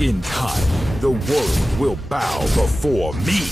In time, the world will bow before me.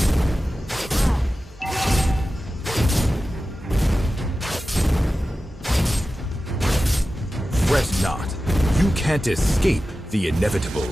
Fret not. You can't escape the inevitable.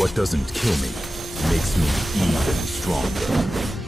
What doesn't kill me makes me even stronger.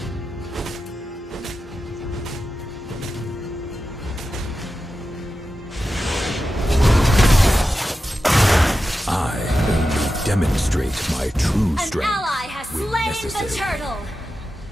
Demonstrate my true An strength ally has slain necessary. the turtle.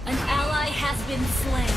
An ally has been slain.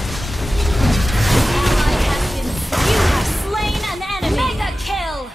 An ally has been slain. You have slain an enemy. Mega kill.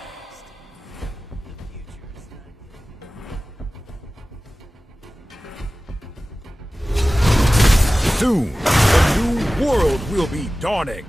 Soon, a new world will be dawning.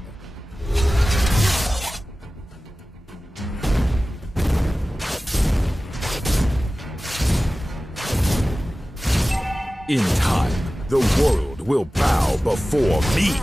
In time, the world will bow before me.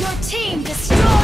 Your team destroyed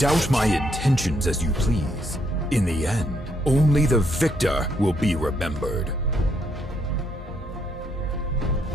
Doubt my intentions as you please. In the end, only the victor will be remembered.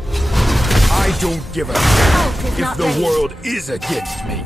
I don't give a damn if the ready. world is against me.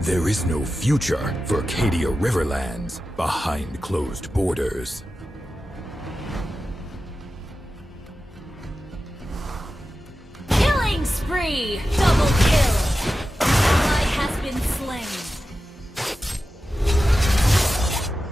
There is no future for Cadia Riverlands behind closed borders. Spree. Double kill. Ally has been slain.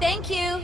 Thank you.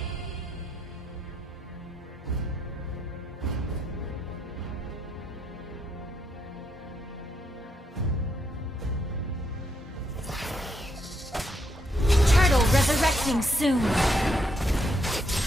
Turtle resurrecting soon.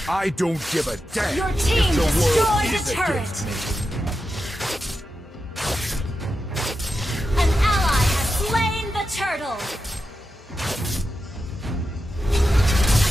I don't give a damn Your team if the world destroyed the turret.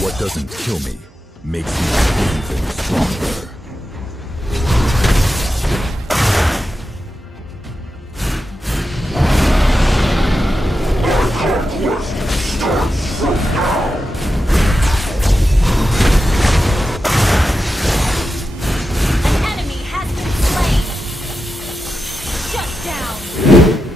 What doesn't kill me makes me even stronger.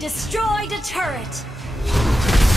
Destroyed a turret.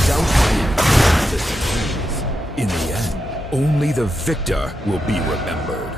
Doubt you. In the end, only the victor will be remembered.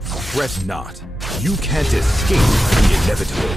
Fret not. You can't escape the inevitable.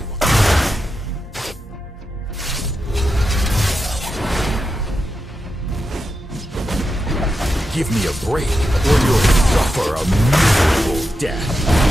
Give me a break, or you'll suffer a miserable death.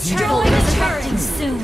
What you a pretty destroyed a turret soon.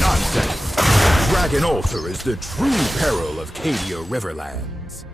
Nonsense! Dragon Altar is the true peril of Cadia Riverlands.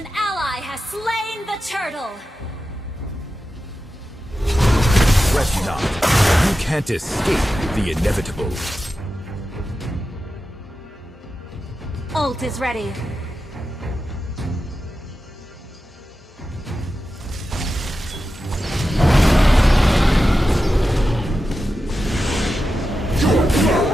An ally has slain the turtle. Fret not. You can't escape the inevitable. Ult is ready.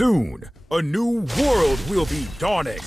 Soon, a new world will be dawning.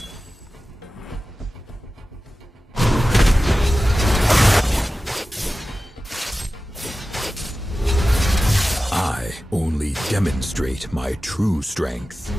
I only demonstrate my true strength.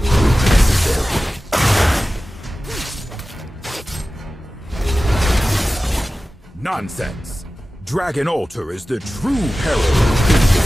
Nonsense! Dragon Altar is the true peril of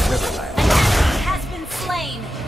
Riverland. An enemy has been slain.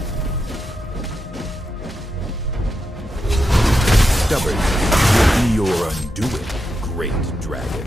Stubbornness will be your undoing, great dragon.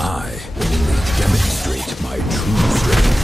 I only demonstrate my true strength.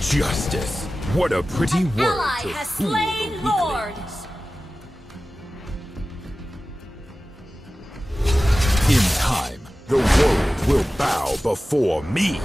Justice! What a pretty word ally to has slain Lord. The world will bow before me.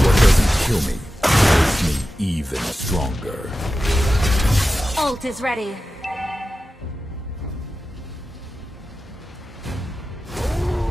What doesn't kill me makes me even stronger. Ult is ready.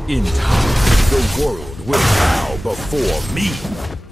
In time, the world will bow before me.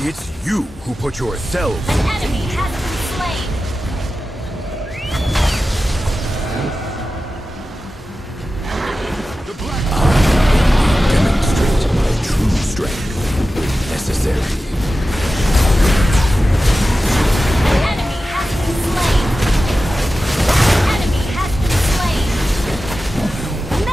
It's you who put yourselves An